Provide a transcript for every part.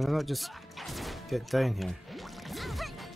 Can I not just get down here?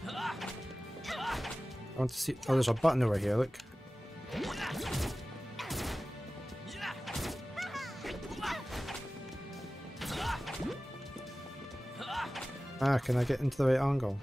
I want to see... Oh, there's a button over here, look. Ah, can I get into the right angle?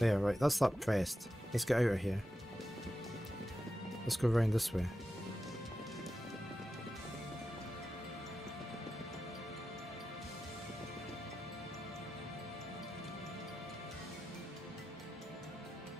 There, right, that's that pressed. Let's get out of here. Let's go around this way.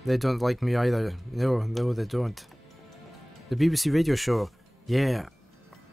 They don't like me either. No, no they don't. The BBC radio show. Yeah.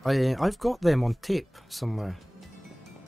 I, I've got them on tape somewhere.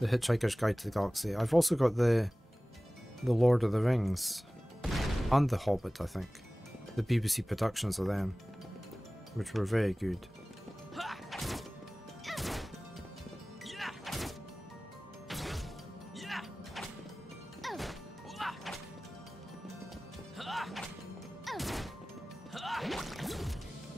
The Hitchhiker's Guide to the Galaxy. I've also got the the Lord of the Rings. And The Hobbit, I think. The BBC productions of them. Which were very good.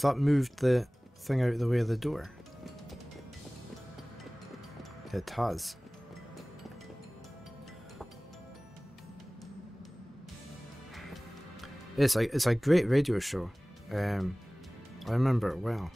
Has that moved the thing out of the way of the door? It has. It's a it's a great radio show. Um, I remember it well.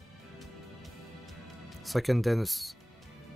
Second Dennis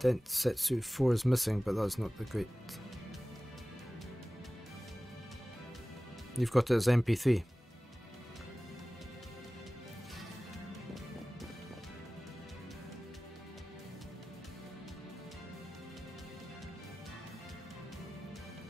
Densetsu 4 is missing, but that's not the great. You've got it as MP3.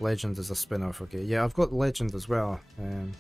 Legend is a spin-off, okay. Yeah, I've got Legend as well. Um,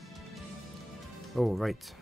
oh, right.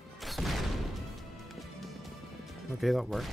Okay, that worked.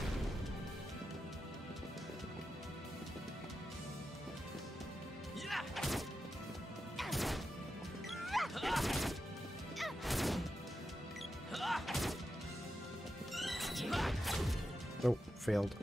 Oh, failed.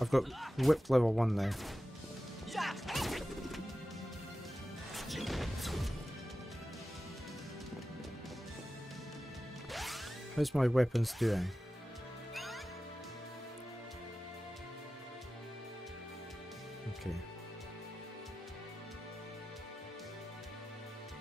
I've got whip level 1 now. How's my weapons doing? Okay.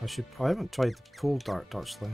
I should. I haven't tried the pole dart actually.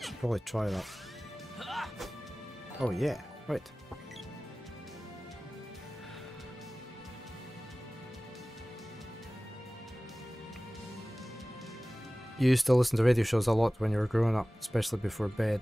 Should probably try that. Oh yeah, right. You used to listen to radio shows a lot when you were growing up, especially before bed.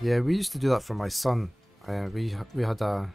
Yeah, we used to do that for my son. Uh, we we had a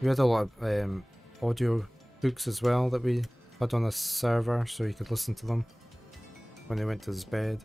we had a lot of um, audio books as well that we had on a server, so he could listen to them when he went to his bed.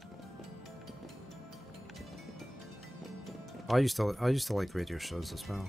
I used to I used to like radio shows as well.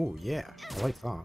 Oh yeah, I like that.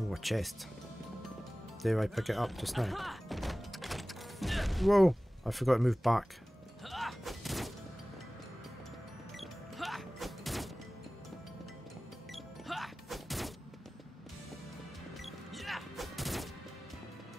Oh, a chest. Did I pick it up just now? Whoa! I forgot to move back.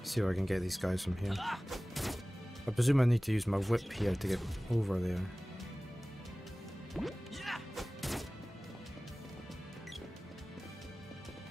See if I can get these guys from here. I presume I need to use my whip here to get over there.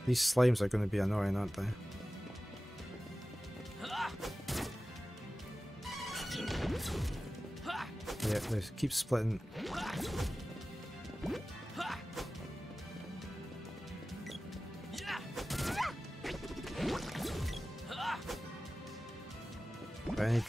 These slimes are going to be annoying, aren't they? Yeah, they keep splitting.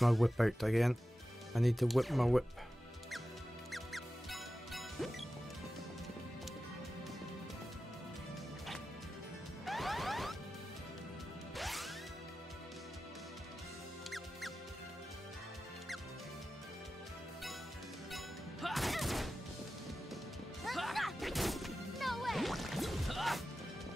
My whip out again. I need to whip my whip.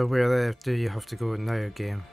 A where do you have to go now game.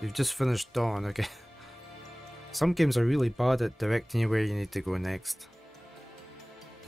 You've just finished Dawn, okay. Some games are really bad at directing you where you need to go next.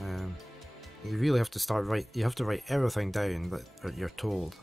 Um, you really have to start right. You have to write everything down that you're told.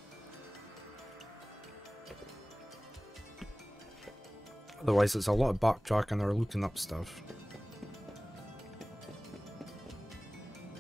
Otherwise, it's a lot of backtracking or looking up stuff.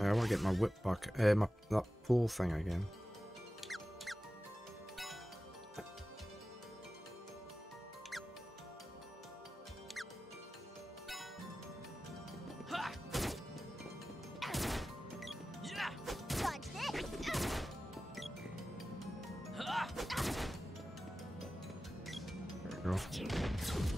I want to get my whip back, uh, my, that pole thing again.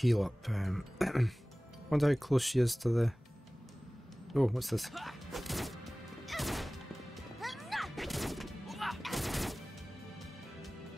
Heal up. Um, wonder how close she is to the... Oh, what's this?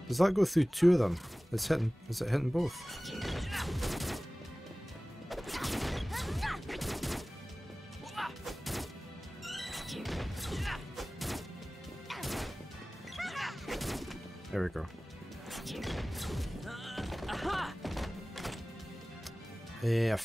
Does that go through two of them? It's hitting. Is it hitting both?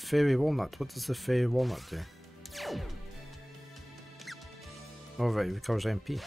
Fairy walnut. What does the fairy walnut do? Oh right, it recovers MP.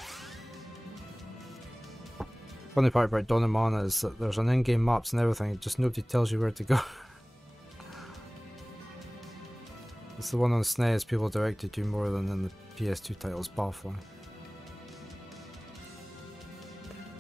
Funny part about of Mana is that there's an in-game maps and everything, just nobody tells you where to go. it's the one on SNES people directed you more than in the PS2 titles, baffling.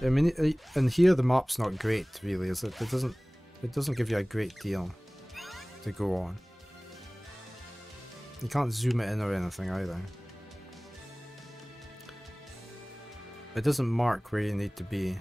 I mean, in here the map's not great, really, is it? It doesn't, it doesn't give you a great deal to go on. You can't zoom it in or anything either. It doesn't mark where you need to be.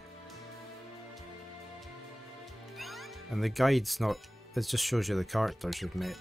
And the guide's not, it just shows you the characters you've met.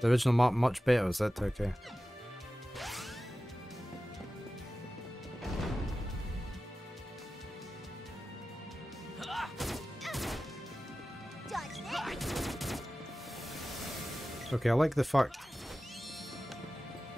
The original map much better, is that okay? Okay, I like the fact...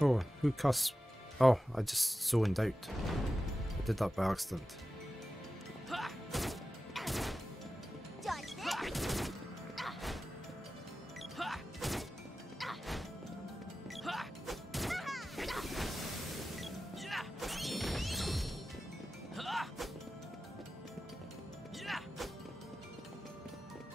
Oh, who cuss? Oh, I just zoned out. I did that by accident.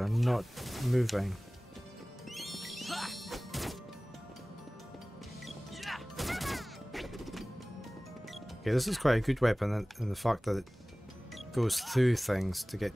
Are not moving. Okay, this is quite a good weapon in the fact that it goes through things to get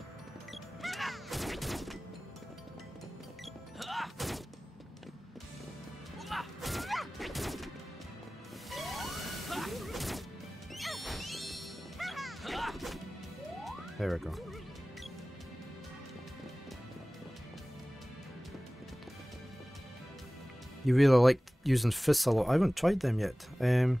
using fists a lot. I haven't tried them yet. Um,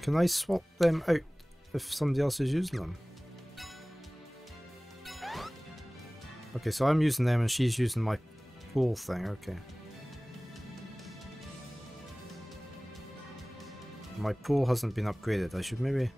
can I swap them out if somebody else is using them? Okay, so I'm using them and she's using my pool thing. Okay. My pool hasn't been upgraded. I should maybe...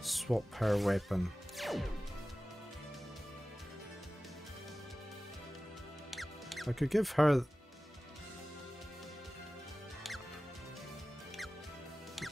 Swap her weapon. I could give her...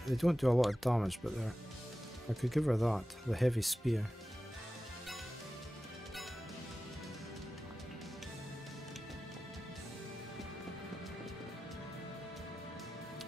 They don't do a lot of damage, but they're... I could give her that, the heavy spear.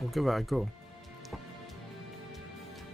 I'll give it a go.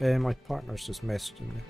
Uh, my partner's just messaging me.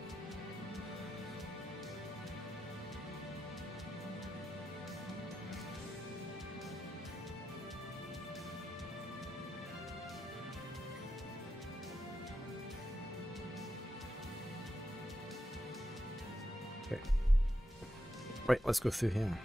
Right, let's go through here.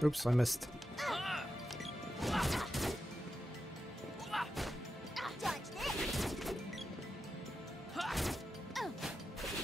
Oops, I missed.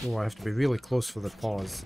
Oh, I have to be really close for the pause.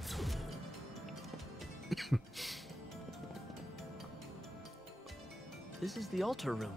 this is the altar room.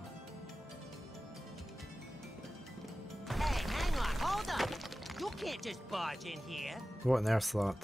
Just barge in here. What on earth's that?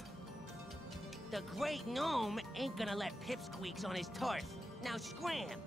The great gnome ain't gonna let pipsqueaks on his turf. Now scram.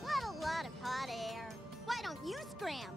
What a lot of hot air. Why don't you scram?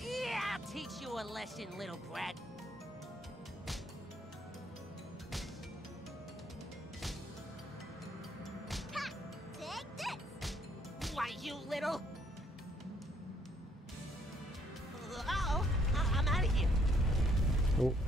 Yeah, I'll teach you a lesson, little brat.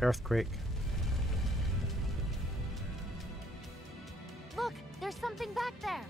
Earthquake. Look, there's something back there.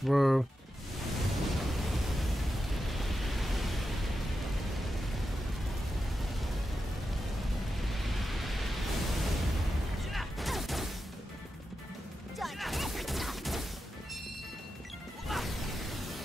Whoa.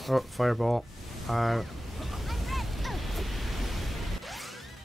Oh, fireball. Uh,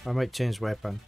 I might change weapon.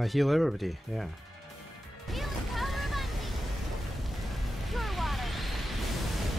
I heal everybody, yeah.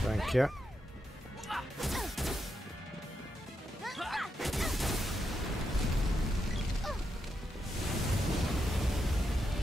Thank you.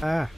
Ah,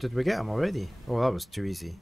did we get him already? Oh, that was too easy.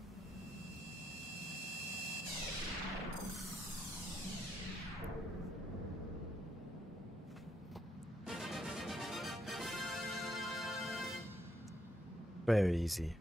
Very easy.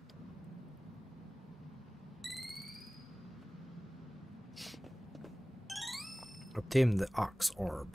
Obtain the Ox Orb.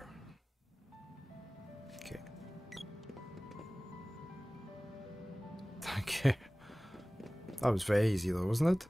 That was very easy though, wasn't it?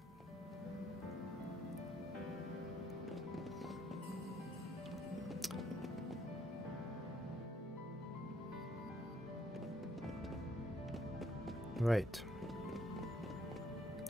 Right.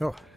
Oh,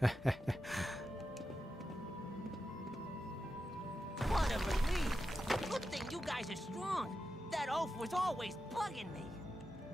What a relief. Good thing you guys are strong. That oaf was always bugging me.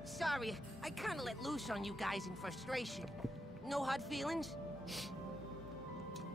Sorry, I kinda let loose on you guys in frustration. No hard feelings?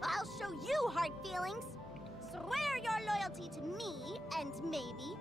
I'll show you hard feelings. Swear your loyalty to me, and maybe,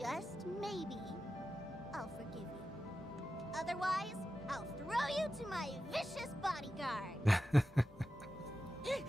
just maybe, I'll forgive you. Otherwise, I'll throw you to my vicious bodyguard. Eh,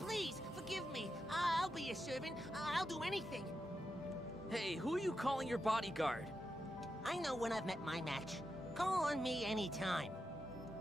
Please, forgive me. I'll be your servant. I'll do anything. Hey, who are you calling your bodyguard? I know when I've met my match. Call on me anytime.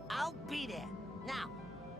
I'll be there. Now,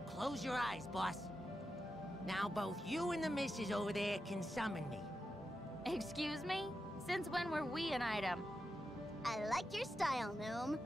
close your eyes, boss. Now both you and the missus over there can summon me. Excuse me? Since when were we an item? I like your style, Gnome.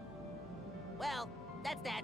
Well, that's that.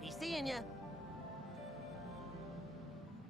Be seeing ya.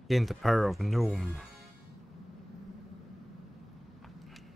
gain the power of Gnome.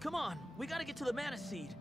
Come on, we gotta get to the mana seed.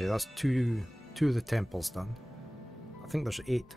Okay, that's two two of the temples done. I think there's eight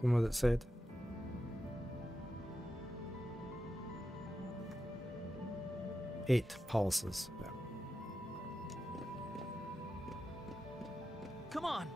from what it said. Eight palaces. Yeah. Come on.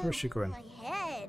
Where's she going? My head.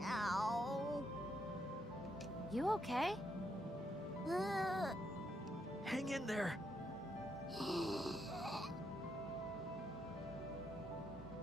Ow. You okay? Hang in there.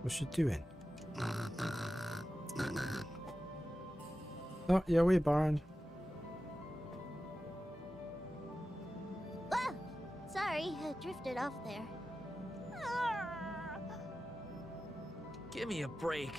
What's she doing? Oh, yeah, we're Baron. ah, sorry, I drifted off there. Give me a break.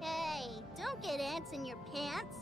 Hey, don't get ants in your pants.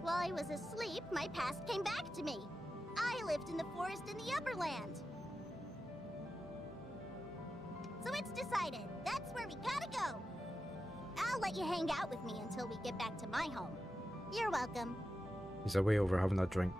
While I was asleep, my past came back to me. I lived in the forest in the Upperland. So it's decided. That's where we gotta go. I'll let you hang out with me until we get back to my home. You're welcome. He's away over having a drink.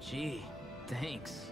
Gee, thanks.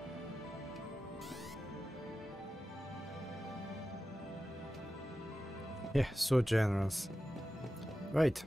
Yeah, so generous. Right.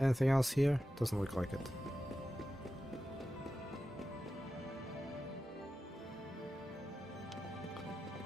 Anything else here? Doesn't look like it.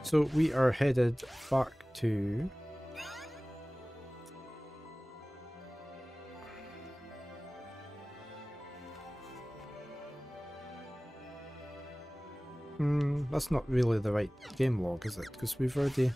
So we are headed back to... Hmm, that's not really the right game log, is it? Because we've already...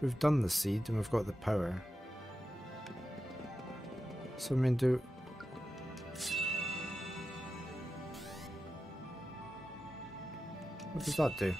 We've done the seed and we've got the power. So I mean, do... What does that do?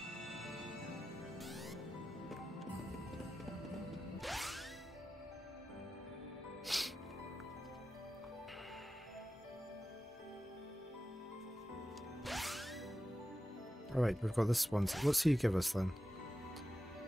Alright, we've got this one. What's he give us then?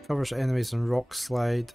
Covers enemies in rock slide.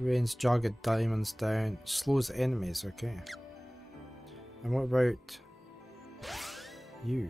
Rains jagged diamonds down. Slows enemies, okay. And what about you?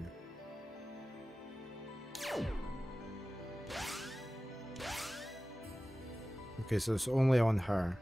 Okay, so it's only on her.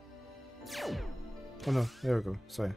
Oh no, there we go, sorry.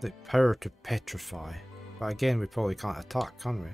The power to petrify. But again, we probably can't attack, can we?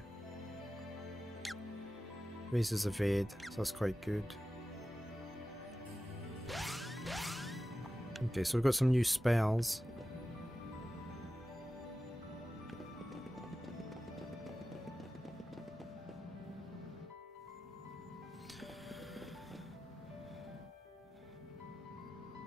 Raises evade, so that's quite good. Okay, so we've got some new spells.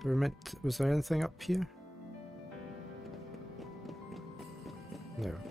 We meant, was there anything up here? No.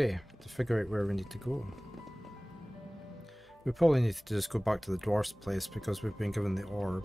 Okay, to figure out where we need to go. We probably need to just go back to the dwarf's place because we've been given the orb.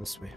This way.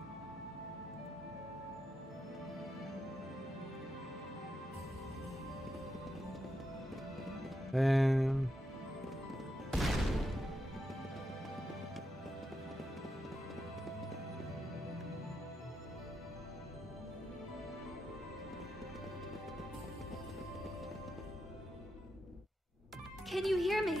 Can you hear me?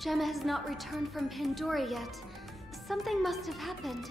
Jema has not returned from Pandora yet. Something must have happened.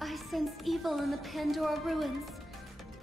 I sense evil in the Pandora ruins.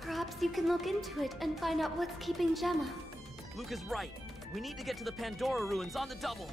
Perhaps you can look into it and find out what's keeping Jema. Luka is right. We need to get to the Pandora ruins on the double.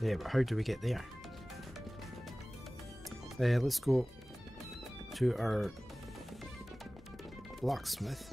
Yeah, but how do we get there? Uh, let's go to our blacksmith.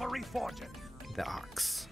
For reforging? The axe.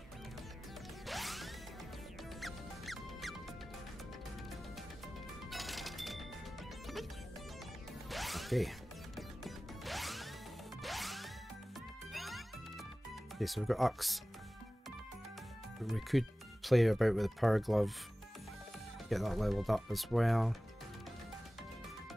Okay. Okay, so we've got axe. We could play about with the power glove, get that leveled up as well.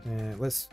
Uh, let's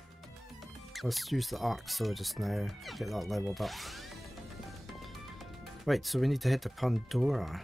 let's use the axe so just now, get that leveled up. Right, so we need to head to Pandora.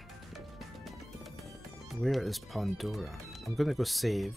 Where is Pandora? I'm gonna go save.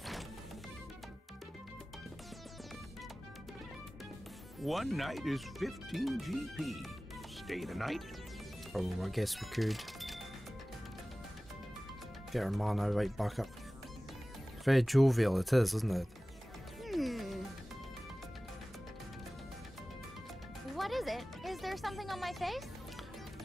One night is 15 GP. Stay the night. Oh, I guess we could. Get our mana right back up. Very jovial it is, isn't it?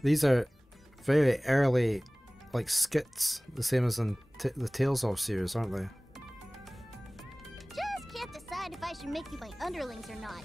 These are very early, like skits, the same as in t the Tales of series, aren't they? Just can't decide if I should make you my underlings or not.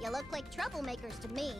You look like troublemakers to me.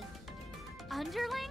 Underling?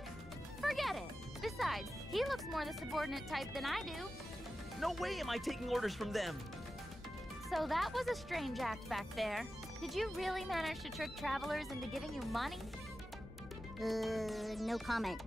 Forget it. Besides, he looks more the subordinate type than I do. No way am I taking orders from them. So that was a strange act back there. Did you really manage to trick travelers into giving you money? Uh, no comment.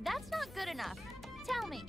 That's not good enough. Tell me.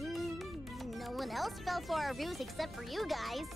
Mm, no one else fell for our ruse except for you guys.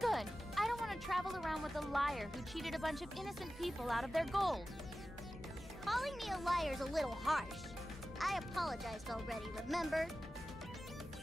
Good. I don't want to travel around with a liar who cheated a bunch of innocent people out of their gold. Calling me a liar is a little harsh. I apologized already, remember?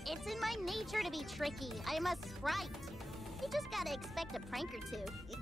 It's in my nature to be tricky. I'm a sprite. You just gotta expect a prank or two.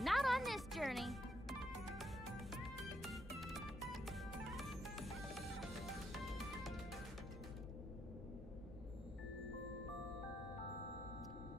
Not on this journey.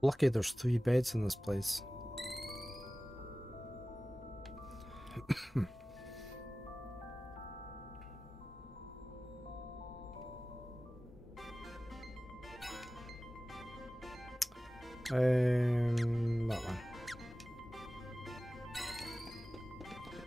Lucky there's three beds in this place. um, that one.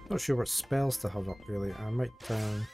Not sure what spells to have up really. I might. Um,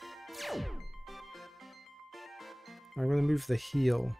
I'm going to move the heal.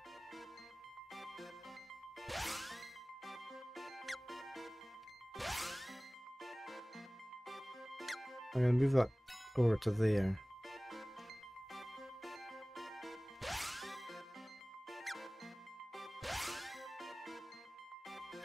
I'm gonna move that over to there.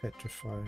Petrify.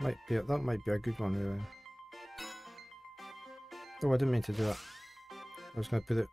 Might be that might be a good one really. Oh, I didn't mean to do that. I was gonna put it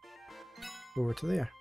over to there.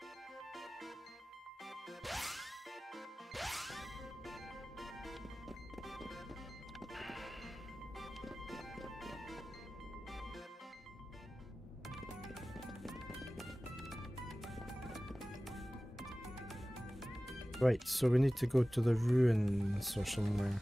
So we need to go to the ruins or somewhere.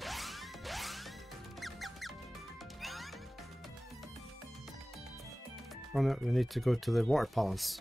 Oh no, we need to go to the water palace.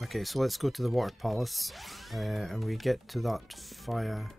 Okay, so let's go to the water palace uh, and we get to that fire.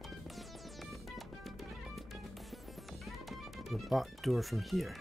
The back door from here.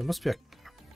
There must be a...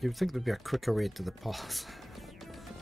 You would think there'd be a quicker way to the palace.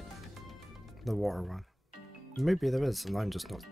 the water one. Maybe there is, and I'm just not.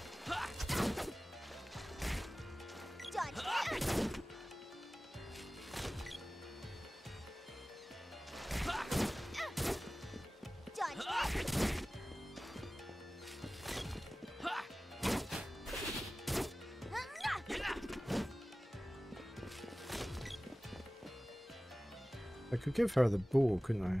I could give her the bow, couldn't I?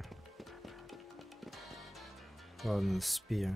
Rather than the spear.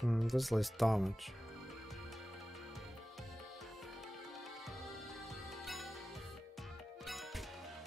Hmm, does less damage.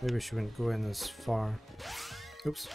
Maybe she wouldn't go in as far. Oops.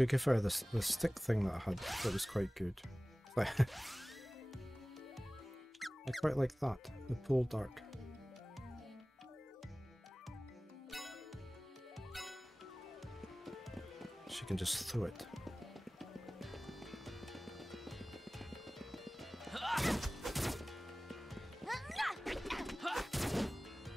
Could give her the, the stick thing that I had that was quite good. I quite like that, the pole dart. She can just throw it.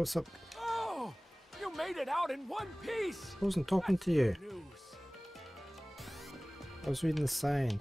What's up? Oh, you made it out in one piece. I wasn't talking to you. I was reading the sign.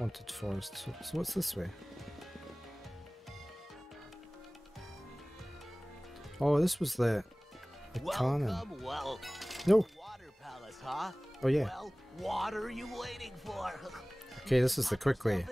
Wanted forest. So, so what's this way? Oh, this was the, the cannon. Welcome, well. No. Water palace, huh? Oh yeah. Well, what are you waiting for? Okay, this is the quick way.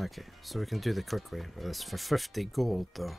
Okay, so we can do the quick way, but for 50 gold though.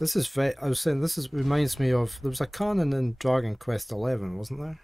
This is very, I was saying, this is reminds me of, there was a cannon in Dragon Quest 11, wasn't there?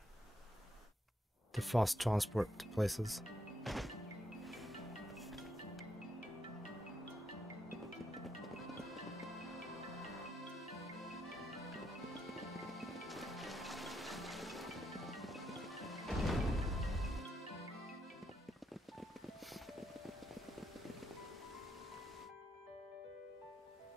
To fast transport to places.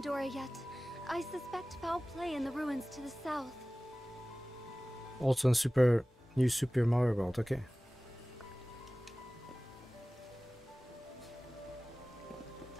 Pandora yet. I suspect foul play in the ruins to the south. Also in Super, new Super Mario World, okay.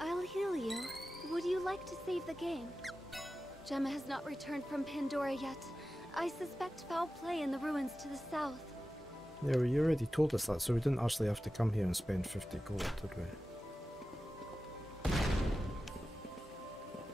I'll heal you. Would you like to save the game? Jema has not returned from Pandora yet. I suspect foul play in the ruins to the south. Yeah, well, you already told us that, so we didn't actually have to come here and spend 50 gold, did we?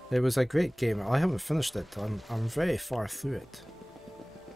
It was a great game. I haven't finished it. I'm I'm very far through it.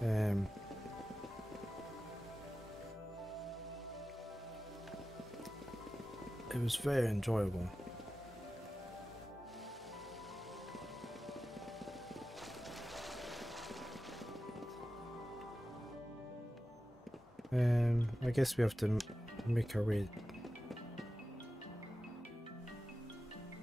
Um, it was very enjoyable. Um, I guess we have to make our way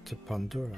to Pandora.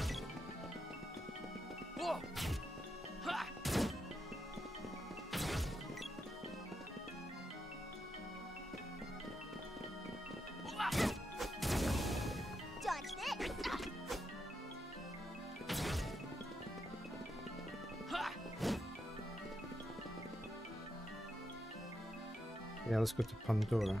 Go to Pandora.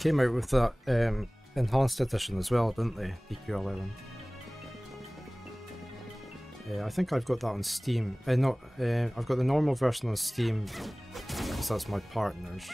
Came out with that um, enhanced edition as well, didn't they? DQ11. Uh, I think I've got that on Steam. Uh, no, uh, I've got the normal version on Steam because that's my partner's.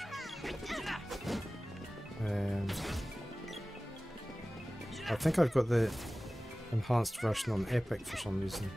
Um, I think I've got the enhanced version on Epic for some reason.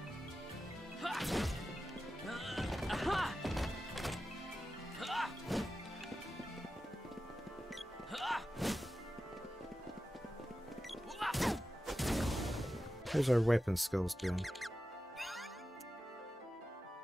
How's our weapon skills doing?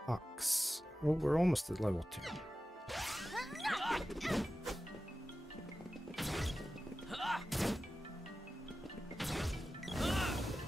Axe. Oh, we're almost at level 2.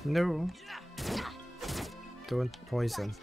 No. Don't poison.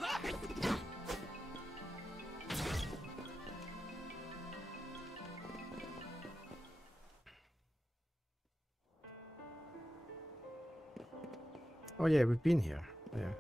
Oh yeah, we've been here. Yeah.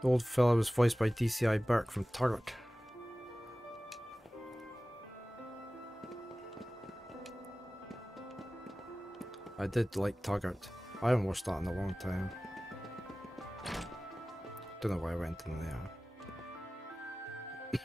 The old fellow was voiced by DCI Burke from Taggart. I did like Taggart. I haven't watched that in a long time. Don't know why I went in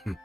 there.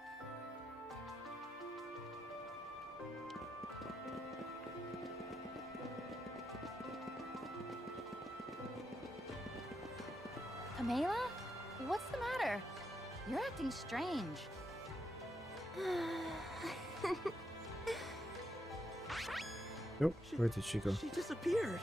where did she go? She disappeared.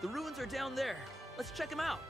The ruins are down there. Let's check them out.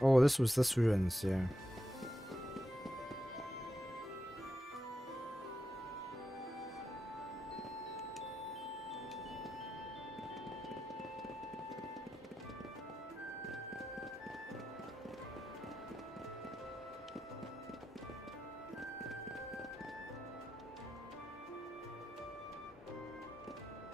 Oh, this was this ruins, yeah.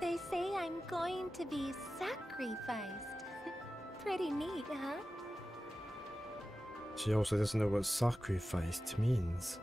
They say I'm going to be sacrificed. Pretty neat, huh? She also doesn't know what sacrificed means.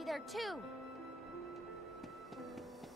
Be there too.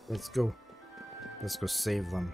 let's go. Let's go save them.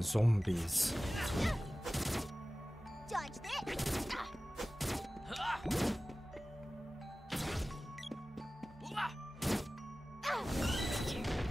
Zombies.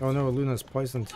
Oh no, Luna's poisoned.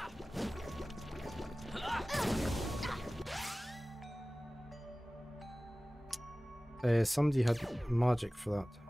Uh, somebody had magic for that.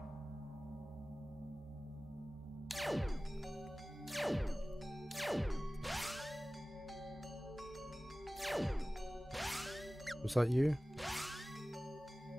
That you?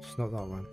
It's not that one.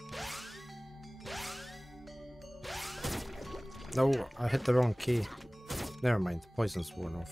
No, I hit the wrong key. Never mind, the poison's worn off.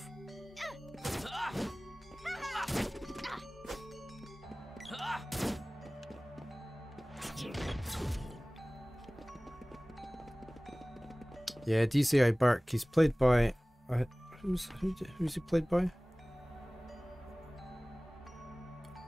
Yeah, DCI Burke. He's played by. Uh, who's who, who's he played by?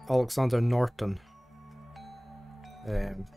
Alexander Norton. Um,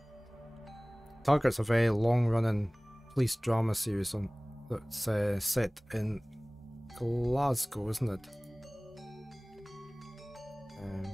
Taggart's a very long-running police drama series on that's uh, set in Glasgow, isn't it? Um,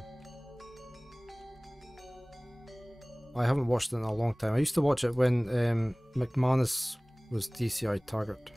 I haven't watched it in a long time. I used to watch it when um, McManus was DCI Target.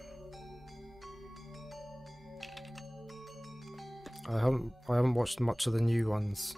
I haven't I haven't watched much of the new ones.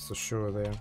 That's the show there.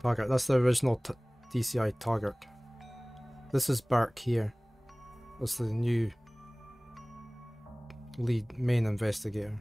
Taggart. That's the original DCI Taggart. This is Burke here. That's the new lead main investigator.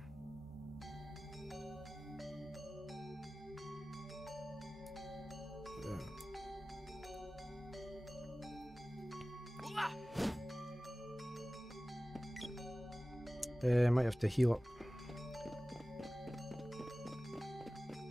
Yeah. Uh, might have to heal up.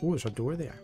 Oh, there's a door there.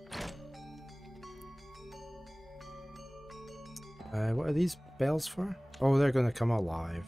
Uh, what are these bells for? Oh, they're gonna come alive.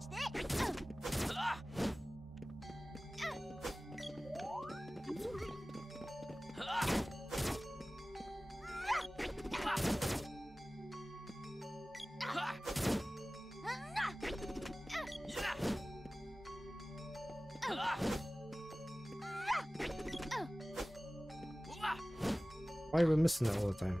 the time?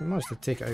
We managed to take out.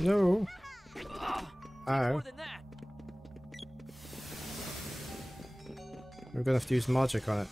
No! Ow. That. We're gonna have to use magic on it.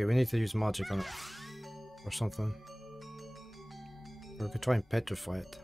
Okay, we need to use magic on it. Or something. Or we could try and petrify it.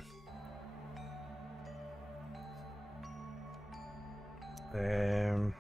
um,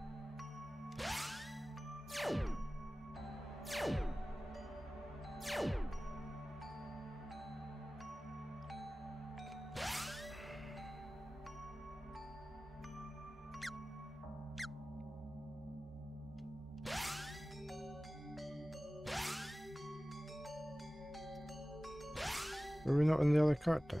character?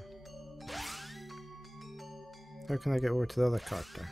How can I get over to the other character?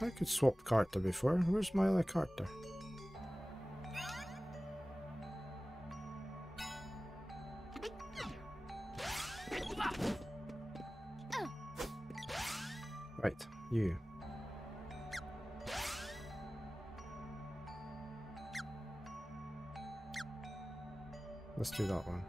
I could swap character before. Where's my other character? Do that one.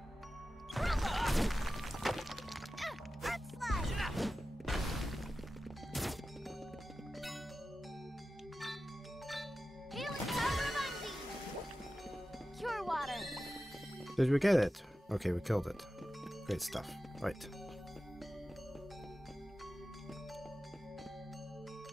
Earth slide. Healing power of Undine! Cure water! Did we get it? Okay, we killed it. Great stuff. Right.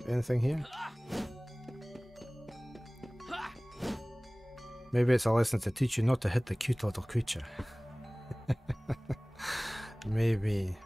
Anything here? Maybe it's a lesson to teach you not to hit the cute little creature. Maybe.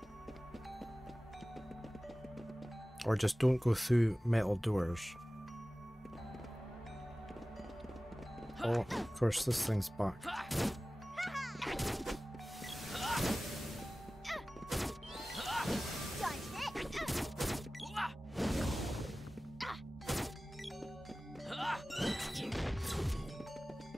Or just don't go through metal doors. Oh, of course, this thing's back.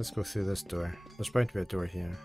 Let's go through this door. There's bound to be a door here.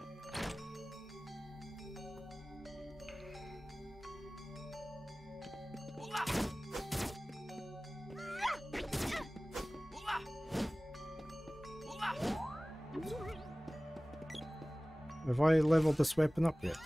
Have I leveled this weapon up yet?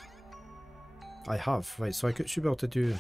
I have. Right, so I could, should be able to do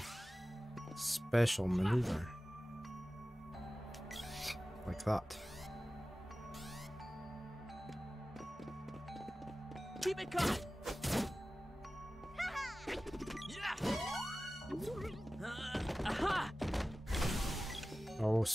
special maneuver. Like that.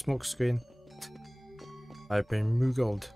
Oh, smoke screen. I've been moogled.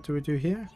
What do we do here?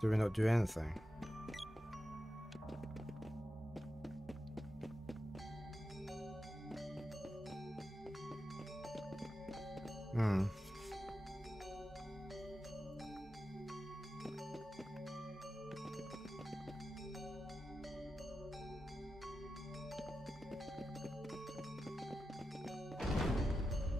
Do we not do anything?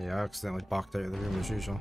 Yeah, I accidentally backed out of the room as usual.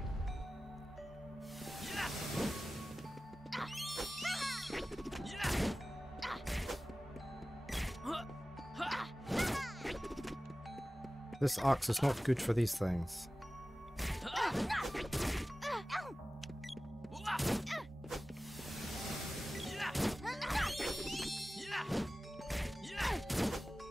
This axe is not good for these things.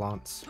Plants.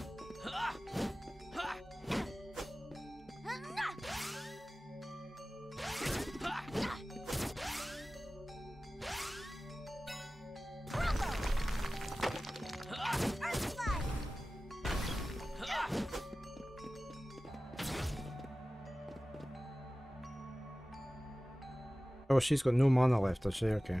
She's got no mana left, does she? Okay.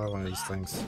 Another one of these things.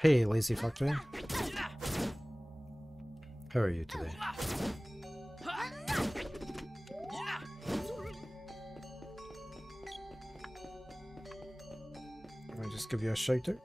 Hey, lazy factory. How are you today? I just give you a shout out?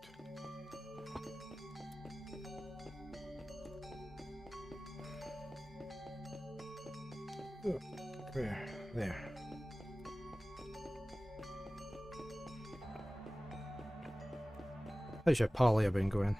Where? There. How's your parley been going?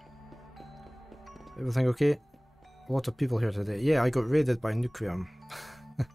Everything okay? A lot of people here today. Yeah, I got raided by Nucleum.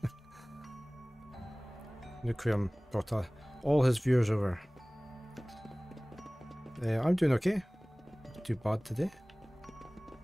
Nucleum brought uh, all his viewers over. Uh, I'm doing okay. Not too bad today.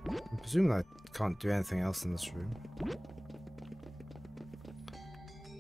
I'm presuming I can't do anything else in this room.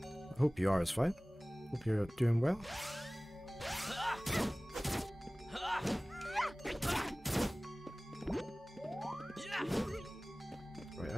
I hope you are as fine. Hope you're doing well.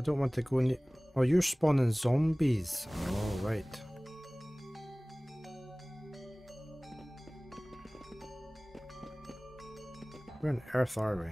Don't want to go in. Oh, you're spawning zombies. Oh, right. Where on earth are we?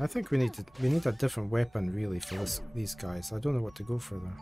I think we need to we need a different weapon really for this these guys. I don't know what to go for though.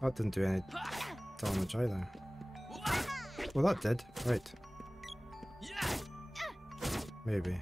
That didn't do any damage either. Well that did, right. Maybe.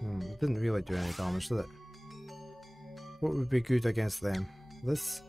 Hmm, it didn't really do any damage, did it? What would be good against them? This?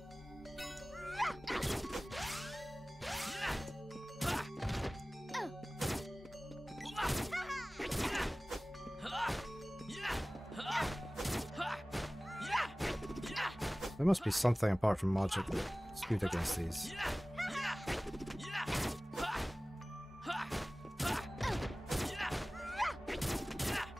There must be something apart from magic that's good against these. Yeah!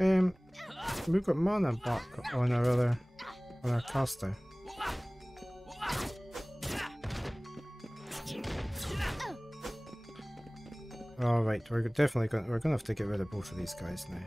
Um, we've got mana back on our other, on our caster. Right, we're definitely going. We're gonna have to get rid of both of these guys now.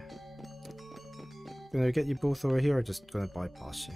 Gonna get you both over here, or just gonna bypass you?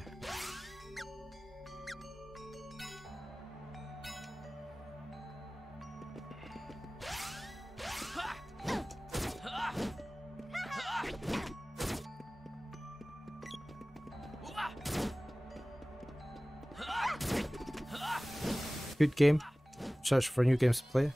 Good game. Search for new games to play.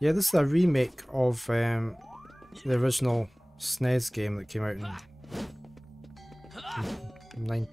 Yeah, this is a remake of um, the original SNES game that came out in, in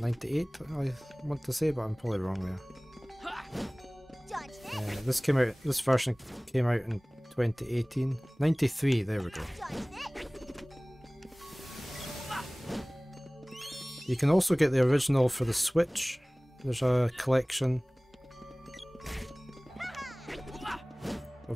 98, I want to say, but I'm probably wrong there. This. Uh, this came out. This version came out in 2018. 93. There we go. You can also get the original for the Switch. There's a collection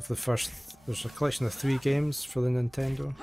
the first. There's a collection of three games for the Nintendo.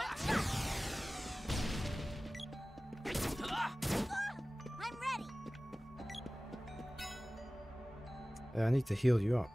I'm ready. Uh, I need to heal you up.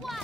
Water.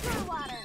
Pure water.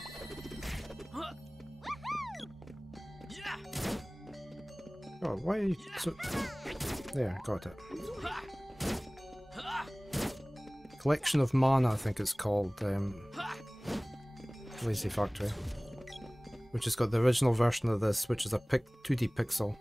Oh, why are you so... There, got it. Collection of Mana, I think it's called. Um, Lazy Factory. Which has got the original version of this, which is a pic 2D pixel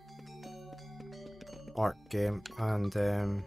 art game, and um,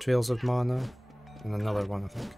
Trials of Mana, and another one, I think.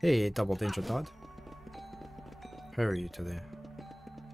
Hey, Double Danger Dad. How are you today?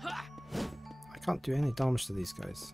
I can't do any damage to these guys.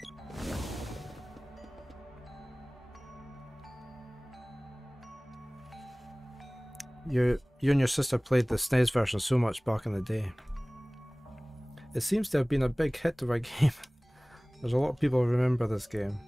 You, you and your sister played the SNES version so much back in the day. It seems to have been a big hit of a game. There's a lot of people remember this game.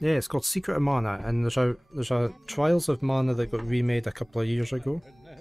Yeah, it's called Secret of Mana, and there's a there's a Trials of Mana that got remade a couple of years ago,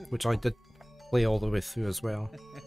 which I did play all the way through as well.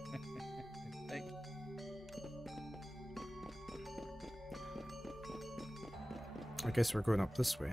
I guess we're going up this way.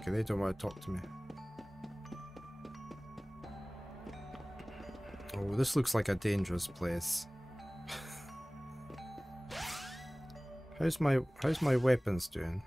Okay, they don't want to talk to me. Oh, this looks like a dangerous place. How's my how's my weapons doing?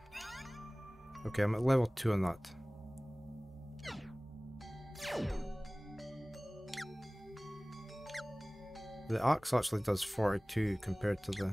Okay, I'm at level two on that. The axe actually does 42 compared to the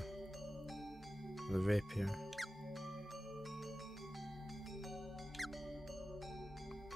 the rapier.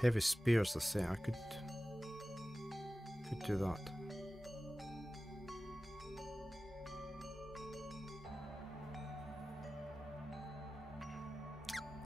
Heavy spears, I say I could could do that.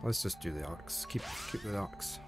Let's just do the axe. Keep keep the axe.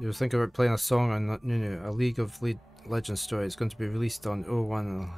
You were thinking about playing a song on that new a League of Le Legends story. It's going to be released on 01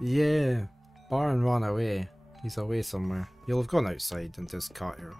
Yeah, Baron ran away. He's away somewhere. He'll have gone outside and just caught here.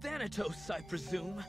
Thanatos, I presume.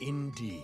Indeed.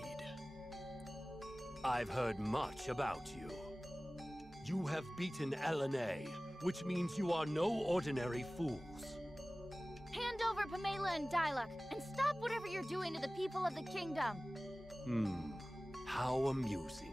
I've heard much about you. You have beaten Elinee, which means you are no ordinary fools. Hand over Pamela and Dyluck, and stop whatever you're doing to the people of the kingdom. Hmm. How amusing.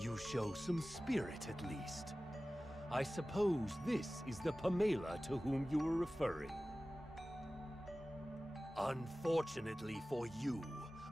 You show some spirit at least. I suppose this is the Pamela to whom you were referring. Unfortunately for you,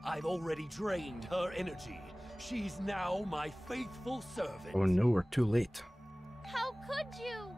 I've already drained her energy. She's now my faithful servant. Oh no, we're too late. How could you?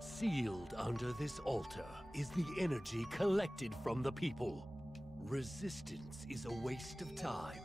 Sealed under this altar is the energy collected from the people. Resistance is a waste of time.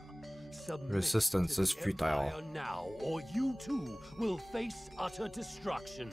Submit Resistance is futile. Now, or you too will face utter destruction.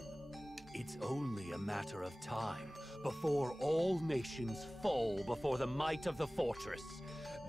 It's only a matter of time before all nations fall before the might of the fortress.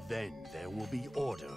Then there will be order.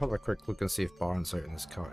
Have a quick look and see if Baron's out in his cat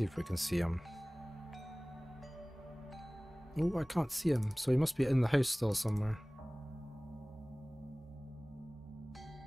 See if we can see him. Oh, I can't see him, so he must be in the house still somewhere.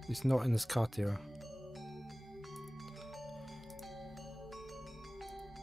He's not in his cart here.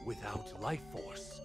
Without life force,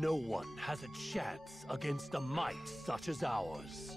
no one has a chance against a might such as ours.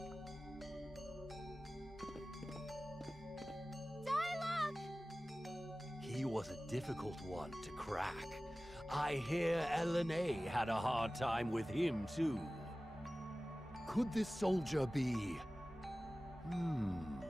Dyluck! He was a difficult one to crack. I hear Elinee had a hard time with him, too. Could this soldier be... Hmm...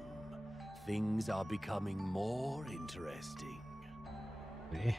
Things are becoming more interesting. Eh?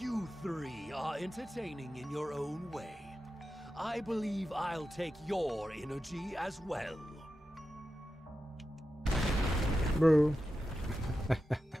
You three are entertaining in your own way. I believe I'll take your energy as well. Bro.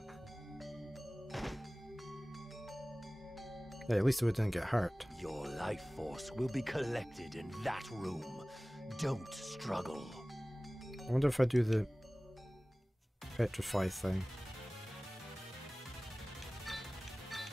Hey, at least we didn't get hurt. Your life force will be collected in that room. Don't struggle. I wonder if I do the petrify thing.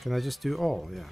Can I just do all? Yeah.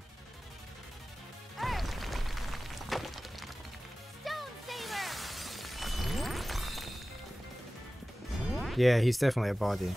Yeah, he's definitely a body.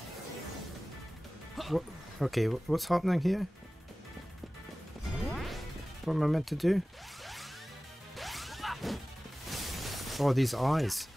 What? Okay, what's happening here? What am I meant to do? Oh, these eyes.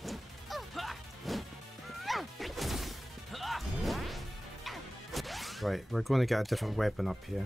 Right, we're going to get a different weapon up here.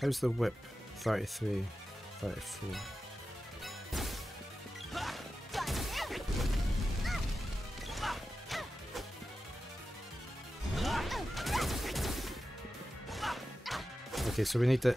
How's the whip? 33, 34. Okay, so we need to...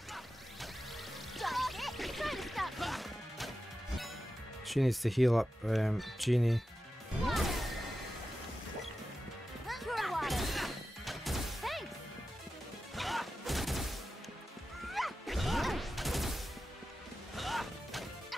She needs to heal up um, Genie.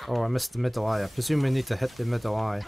Oh, I missed the middle eye. I presume we need to hit the middle eye.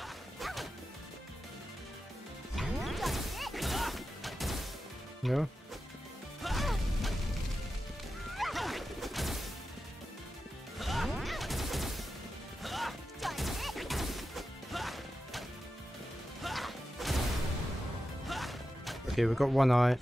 Okay, we got one eye.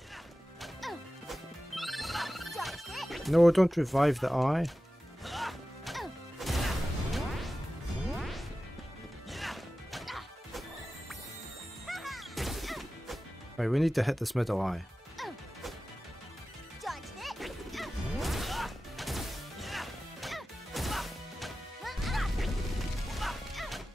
No, don't revive the eye. Right, we need to hit this middle eye.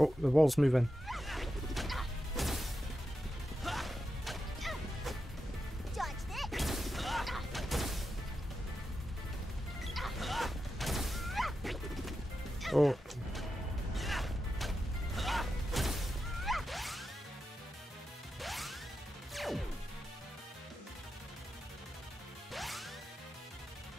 Oh, the wall's moving.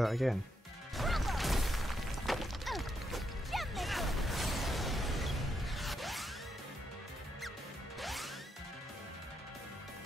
Try that again.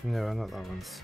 No, not that one's.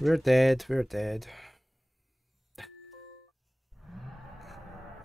We're dead, we're dead.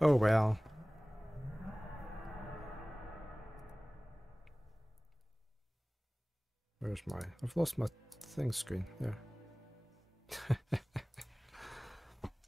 Oh well. Where's my... I've lost my thing screen. There.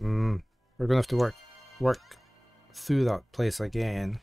mm, we're gonna have to work work through that place again.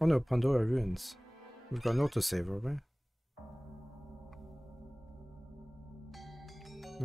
Oh no, Pandora Ruins. We've got an autosave, have we?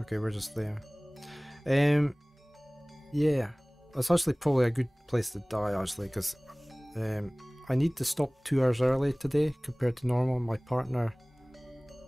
Okay, we're just there. Um, yeah, that's actually probably a good place to die actually, because um, I need to stop two hours early today compared to normal. My partner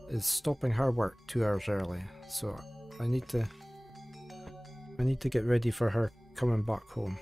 is stopping her work two hours early, so I need to I need to get ready for her coming back home.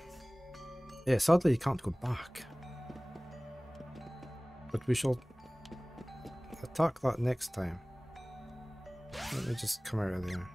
Yeah, sadly you can't go back. But we shall attack that next time. Let me just come out of there.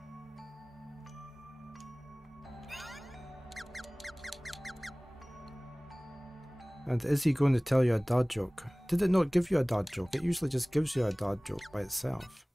And is he going to tell you a dad joke? Did it not give you a dad joke? It usually just gives you a dad joke by itself.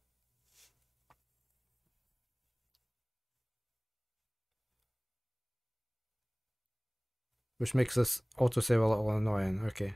Which makes this autosave a little annoying. Okay.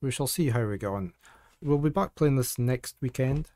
We shall see how we go on. We'll be back playing this next weekend.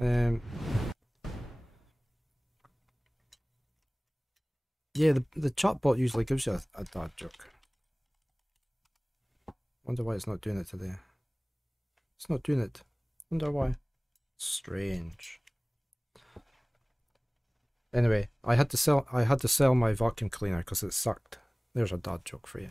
Um, yeah, the, the chatbot usually gives you a, a dad joke. Wonder why it's not doing it today. It's not doing it. Wonder why. Strange. Anyway, I had to sell I had to sell my vacuum cleaner because it sucked. There's a dad joke for you.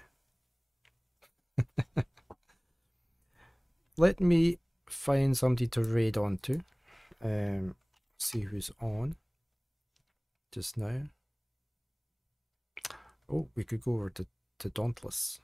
Let me find somebody to raid onto. Um see who's on just now. Oh, we could go over to, to Dauntless.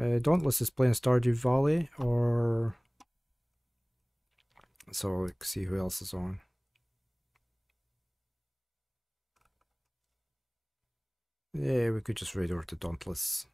Uh, Dauntless is playing Stardew Valley, or so let's see who else is on. Yeah, we could just raid over to Dauntless.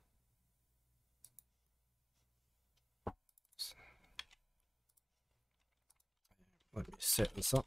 Let me set this up.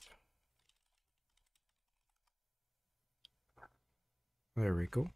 There we go.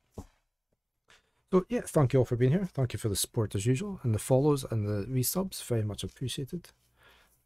So yeah, thank you all for being here. Thank you for the support as usual, and the follows and the resubs. Very much appreciated.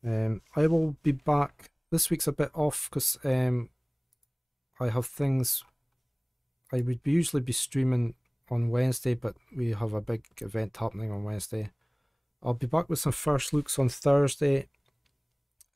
Um, I will be back. This week's a bit off because um, I have things. I would usually be streaming on Wednesday, but we have a big event happening on Wednesday. I'll be back with some first looks on Thursday,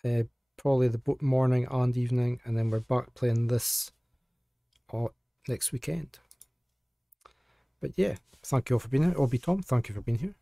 uh, probably the morning and evening, and then we're back playing this uh, next weekend. But yeah, thank you all for being here. Obi Tom, thank you for being here.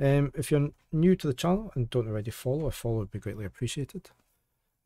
Um, if you're new to the channel and don't already follow, a follow would be greatly appreciated.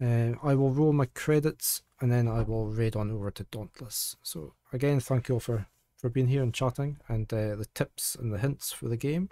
Uh, I will roll my credits and then I will raid on over to Dauntless. So again, thank you all for, for being here and chatting, and uh, the tips and the hints for the game.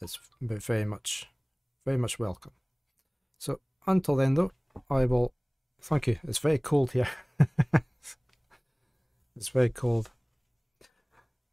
It's very much, very much welcome. So until then though, I will thank you. It's very cold here. it's very cold.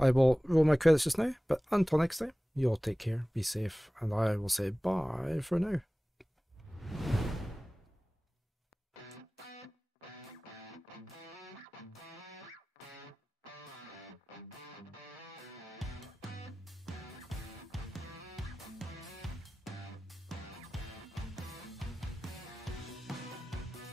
I will roll my credits just now, but until next time, you all take care, be safe, and I will say bye for now.